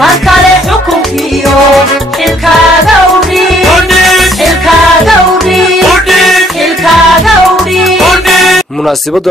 mar kale xukunkiyo xilkaaga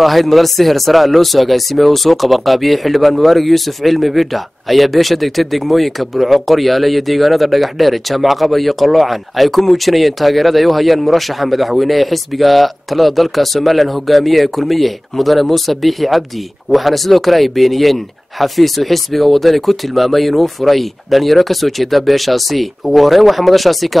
oo ahayd madal si heersaraa loo soo agaasimay oo uu soo qabanqaabiyey xildhibaan mubaarig yuusuf cilmi bidha ayaa beesha degtay degmooyinka burco qoryaale iyo deegaanada dhagax dheer jaamac qabar iyo qalloocan ay ku muujinayeen taageerada ay u hayaan murashaxa madaxweyne ee xisbiga talada dalka somalilan hogaamiye ee kulmiye mudane muuse biixi cabdi waxaana sidoo kale ay beeniyeen xafiis uu xisbiga waddani ku tilmaamay inuu furay dhallinyaro ka soo jeeda beeshaasi. Ugu horreyn waxaa madashaasi ka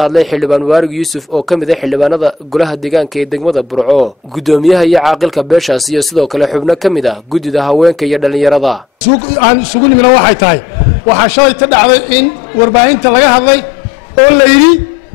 hadlay xildhibaan mubaarig yuusuf oo ka mid ah xildhibaanada golaha deegaanka ee degmada burco guddoomiyaha iyo caaqilka beeshaasi iyo sidoo kale xubno ka mid ah guddida haweenka iyo dhallinyarada aan isugu nimina waxay tahay. Waxaa shalay ta dhacday in warbaahinta laga hadlay oo la yidhi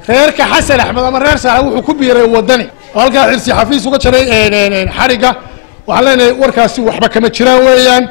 reerka xasan axmed ama reer saale wuxuu ku biiray waddani. Oo halkaa xirsi xafiis uga jaray xadhigga waxaan leenahay warkaasi waxba kama jiraan weeyaan.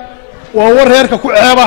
Waa war reerka ku ceeba.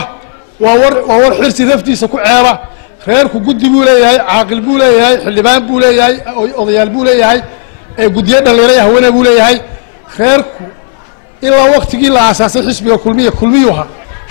Waa war waa war xirsi laftiisa ku ceeba. Reerku guddi buu leeyahay caaqil buu leeyahay xildhibaan buu leeyahay odayaal buu leeyahay guddiyo dhallinyaro hawene buu leeyahay. Reerku ilaa waktigii la aasaasay xisbiga kulmiya kulmiyuha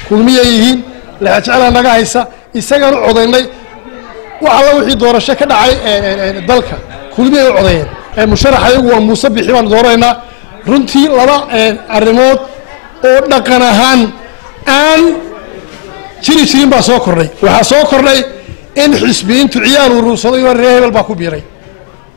kulmiya yihiin lexejecela naga haysa. Isagaan u codaynay. Wax alla wixii doorasho ka dhacay dalka. Kulmiyay u codeeyeen musharax ayagu waa muuse bixi baanu dooraynaa runtii laba arrimood oo dhaqan ahaan aan jiri jirin baa soo kordhay waxaa soo kordhay in xisbiyiintu ciyaal uruursaday oo reer hebel baa ku biiray.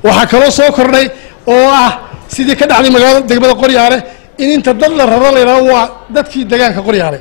Waxaa kaloo soo kordhay oo ah sidii ka dhacday magaalada degmada qoryaale in inta dad la raro la yidhahdo waa dadkii degaanka qoryaale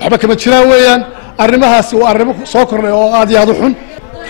waxba kama jiraan weeyaan? Arrimahaasi waa arrimo soo kordhay oo aad iyo aad u xun.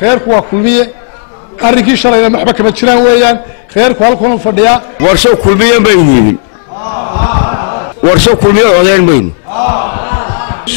Reerku waa kulmiye. Arrinkii shalayna waxba kama jiraan weeyaan. Reerku halkunu fadhiyaa warsho kulmiye maynu yidhi warsho kulmiye odayn maynu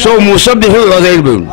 sow muuse bixi odayn maynu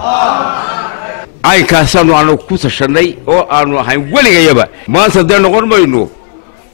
caynkaasaanu anagu ku tashannay oo aanu ahayn weligayaba. Maanta dee noqon mayno.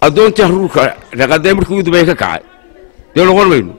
Addoontii haruurka raqadee markii dambeeye ka kacay. Dee noqon mayno.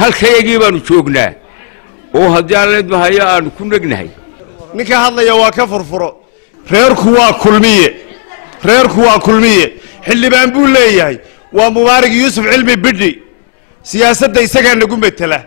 Halkayagii baanu joognaa oo haddii aan leedmahayo aanu ku negnahay ninka hadlaya waa ka furfuro. Reerku waa kulmiye. Reerku waa kulmiye. Xildhibaan buu leeyahay. Waa mubaarig yuusuf cilmi bidhi siyaasadda isagaa nagu metela.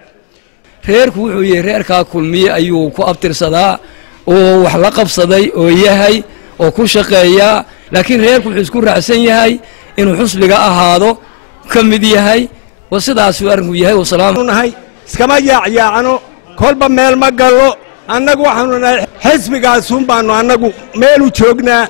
Reerku wuxuu yahay reerkaa kulmiye ayuu ku abtirsadaa oo wax la qabsaday oo yahay oo ku shaqeeyaa laakiin reerku wuxuu isku raacsan yahay inuu xusbiga ahaado ka mid yahay. Wa sidaasuu arrinku yahay nahay iskama yaacyaacno kolba meel ma gallo. Annagu waxaanu nahay xisbigaasun baanu annagu meel u joognaa.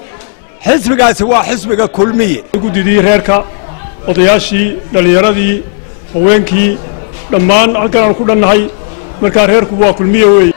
Xisbigaasi waa xisbiga kulmiye. Guddidii reerka odayaashii dhallinyaradii haweenkii dhammaan halkan aanu ku dhannahay markaa reerku waa kulmiye weeye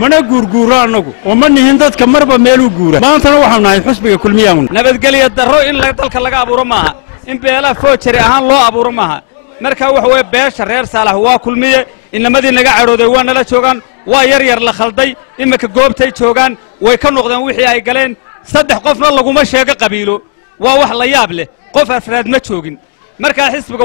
mana guurguuro annagu oo ma nihin dadka marba meeluu guura. Maantana waxaanu nahay xusbiga kulmiyaanu nabadgelya darro in dalka laga abuuro maaha. In beelaha foojari ahaan loo abuuro maaha. Markaa waxa weeye beesha reer saalax waa kulmiye inamadii naga cadhooday waa nala joogaan waa yar yar la khalday iminka goobtay joogaan way ka noqdeen wixii ay galeen saddex qofna laguma sheego qabiilo. Waa wax la yaab leh qof afraad ma joogin. Markaa xisbiga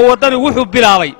waddani wuxuu bilaabay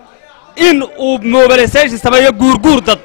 in uu mobilisation sameeyo guurguur dad.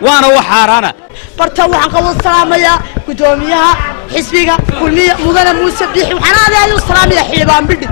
Waana wax xaaraana barta waxaan ka wada salaamayaa guddoomiyaha xisbiga kulmiya mudane muuse biixi. Waxaan aad aad u salaamaya xildhibaan bidhi.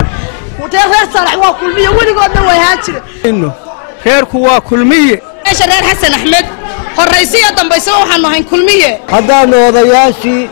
Dee reer saalax waa kulmiye weligoodna way ahaan jire reerku waa kulmiye reer xasan axmed. Horraysi iyo dambaysaba waxaanu ahayn kulmiye. Haddaannu odayaashii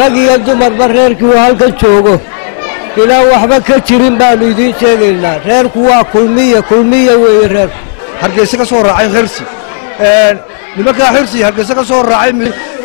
rag iyo dumarba reerkii uu halka joogo inaan waxba ka jirin baannu idiin sheegaynaa. Reerku waa kulmiye kulmiye weeye reerku. Hargeyse ka soo raacay xirsi nimankaa xirsi hargeyse ka soo raacay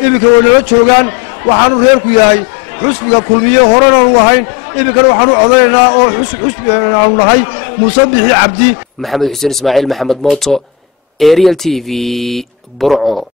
iminka way nala joogaan waxaanu reerku yahay xusbiga kulmiye. Horenaanu ahayn iminkana waxaanu codanaynaa oo xusbi aanu nahay muuse bixi cabdi. Maxamed xuseen ismaaciil maxamed mooto ariel t v burco